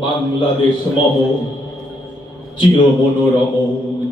বাংলাদেশ মম। চির মনোরম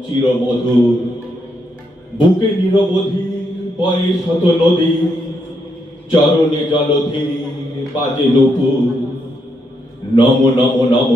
চির মধুর বুকে নিরবধি, বয়ে শত নদী। চরণে জলধি বাজে নুপুর। নম নম নম,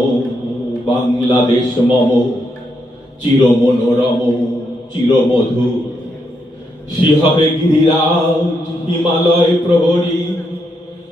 বাংলাদেশ মম। চির মনোরম চির মধুর শিহরে গিরিরাজ, হিমালয় প্রহরী।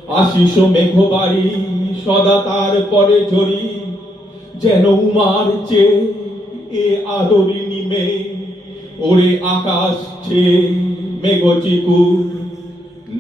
আশিস মেঘবাড়ি সদা তার পরে ঝরি, যেন উমার চে এ আদরিনী মে ওরে আকাশ ছে মেঘ চিকু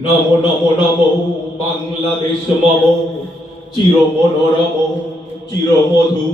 নম নম নম, বাংলাদেশ মম, চির মনোরম, চির মধু।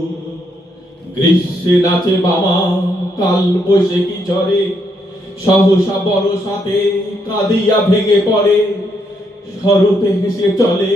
গ্রীষ্মে নাচে বামা, কাল বসে কি ঝরে, সহসা বড় সাথে কাঁদিয়া ভেঙে পড়ে। শরতে হেসে চলে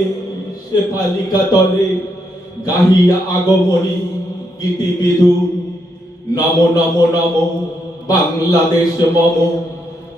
পালিকা তলে গাহিয়া আগমনী গীতি বিধু। নম নম নম, বাংলাদেশ মম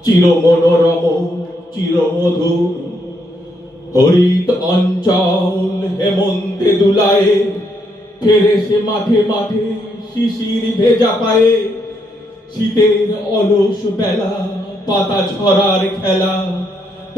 চির মনোরম চির মধু হরিত অঞ্চল হেমন্তে দুলায়ে ফেরে সে মাঠে মাঠে শিশির ভেজা পায়ে, শীতের অলস বেলা, পাতা ছড়ার খেলা,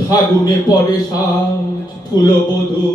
ফাগুনে পরে সাজ ফুলবধূ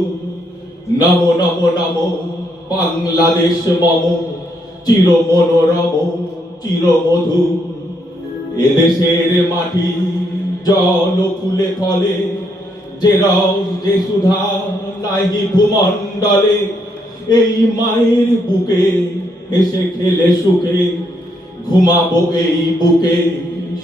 নম নম নম, বাংলাদেশ মম চির মনোরম চির মধু এদেশের মাটি জল ফুলে ফলে, যে রস যে সুধা নাহি ভূমণ্ডলে, এই মায়ের বুকে এসে খেলে সুখে, ঘুমাবো এই বুকে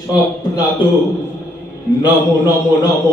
স্বপ্নাত। নম নম নম,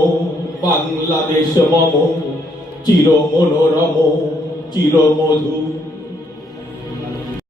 বাংলাদেশ মম। চির মনোরম চির মধু